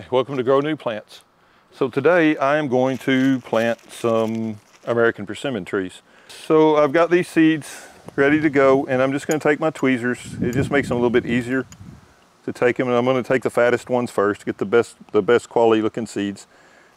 Hi, welcome to Grow New Plants. So today I am going to plant some American persimmon trees. So I've got these seeds ready to go and I'm just going to take my tweezers. It just makes them a little bit easier to take them and I'm going to take the fattest ones first, get the best, the best quality looking seeds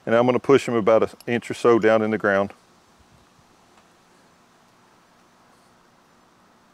and I'm going to push them about an inch or so down in the ground.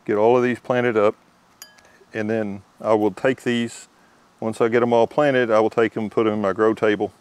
Get all of these planted up and then I will take these once I get them all planted, I will take them, put them in my grow table,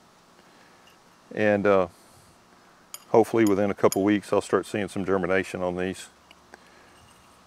and uh, hopefully within a couple weeks I'll start seeing some germination on these.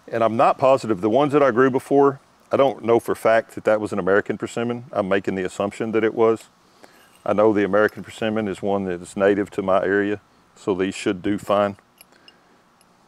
And I'm not positive, the ones that I grew before, I don't know for fact that that was an American persimmon. I'm making the assumption that it was. I know the American persimmon is one that is native to my area, so these should do fine.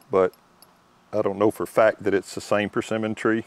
But I don't know for fact that it's the same persimmon tree,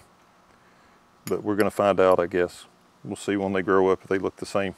but we're gonna find out, I guess. We'll see when they grow up if they look the same.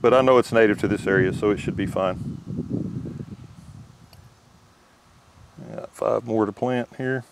But I know it's native to this area, so it should be fine. Got five more to plant here.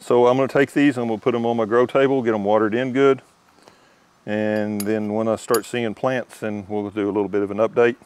So I'm going to take these and we'll put them on my grow table, get them watered in good. And then when I start seeing plants, then we'll do a little bit of an update.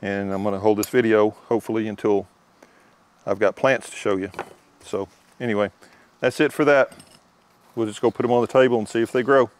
And I'm going to hold this video, hopefully, until I've got plants to show you. So anyway, that's it for that. We'll just go put them on the table and see if they grow.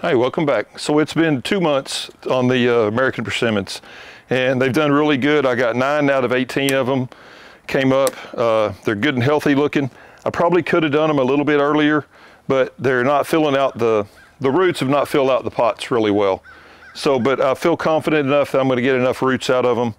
Hey, welcome back. So it's been two months on the uh, American persimmons and they've done really good. I got nine out of 18 of them came up. Uh, they're good and healthy looking. I probably could have done them a little bit earlier, but they're not filling out the, the roots have not filled out the pots really well. So, but I feel confident enough that I'm gonna get enough roots out of them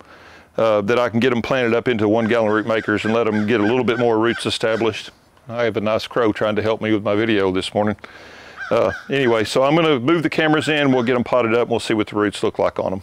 uh, that I can get them planted up into one gallon Rootmakers and let them get a little bit more roots established. I have a nice crow trying to help me with my video this morning. Uh, anyway, so I'm gonna move the cameras in, we'll get them potted up, and we'll see what the roots look like on them.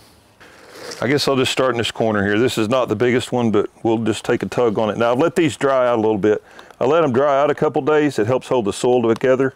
I guess I'll just start in this corner here. This is not the biggest one, but we'll just take a tug on it. Now I've let these dry out a little bit. I let them dry out a couple days. It helps hold the soil together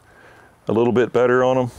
a little bit better on them.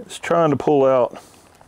It's trying to pull out.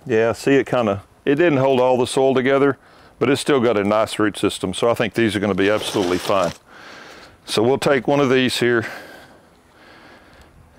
Yeah, see it kind of, it didn't hold all the soil together, but it's still got a nice root system. So I think these are gonna be absolutely fine. So we'll take one of these here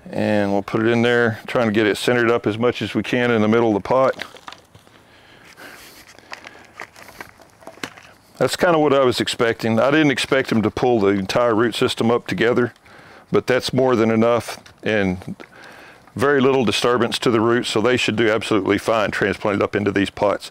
and we'll put it in there, trying to get it centered up as much as we can in the middle of the pot. That's kind of what I was expecting. I didn't expect them to pull the entire root system up together, but that's more than enough and very little disturbance to the roots, so they should do absolutely fine transplanted up into these pots.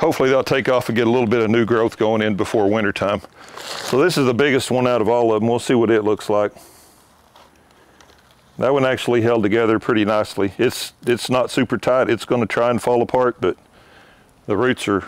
Hopefully they'll take off and get a little bit of new growth going in before winter time. So this is the biggest one out of all of them. We'll see what it looks like. That one actually held together pretty nicely. It's, it's not super tight. It's gonna try and fall apart, but the roots are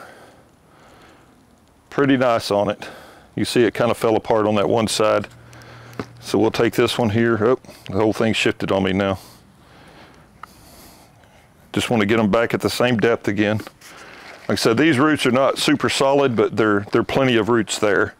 pretty nice on it. You see it kind of fell apart on that one side. So we'll take this one here. Oh, the whole thing shifted on me now. Just want to get them back at the same depth again. Like I said, these roots are not super solid, but there, there are plenty of roots there.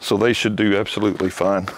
So they should do absolutely fine.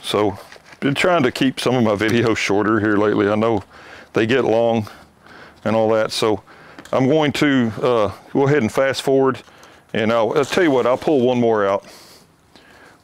So, been trying to keep some of my videos shorter here lately. I know they get long and all that. So I'm going to uh, go ahead and fast forward and I'll, I'll, tell you what, I'll pull one more out.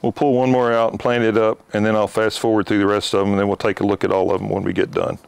We'll pull one more out and plant it up and then I'll fast forward through the rest of them and then we'll take a look at all of them when we get done.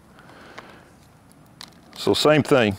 So same thing.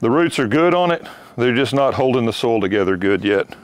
The roots are good on it. They're just not holding the soil together good yet.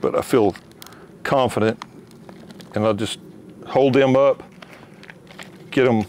But I feel confident and I'll just hold them up, get them,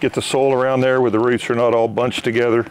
get the soil around there where the roots are not all bunched together.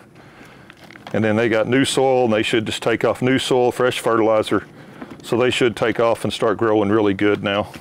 And then they got new soil and they should just take off new soil, fresh fertilizer. So they should take off and start growing really good now.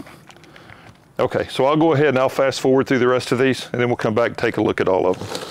Okay, so I'll go ahead and I'll fast forward through the rest of these and then we'll come back and take a look at all of them.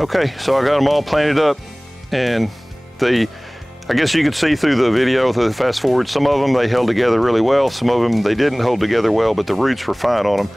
Okay, so I got them all planted up and the, I guess you could see through the video, through the fast forward, some of them they held together really well, some of them they didn't hold together well, but the roots were fine on them.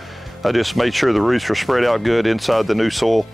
I just made sure the roots were spread out good inside the new soil,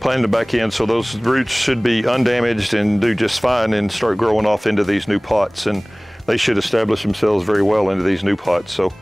planted back in, so those roots should be undamaged and do just fine and start growing off into these new pots. And they should establish themselves very well into these new pots. So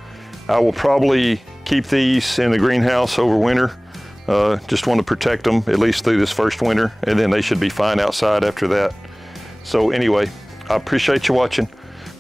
I will probably keep these in the greenhouse over winter. Uh, just want to protect them at least through this first winter and then they should be fine outside after that. So anyway, I appreciate you watching.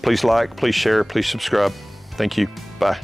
Please like, please share, please subscribe. Thank you. Bye.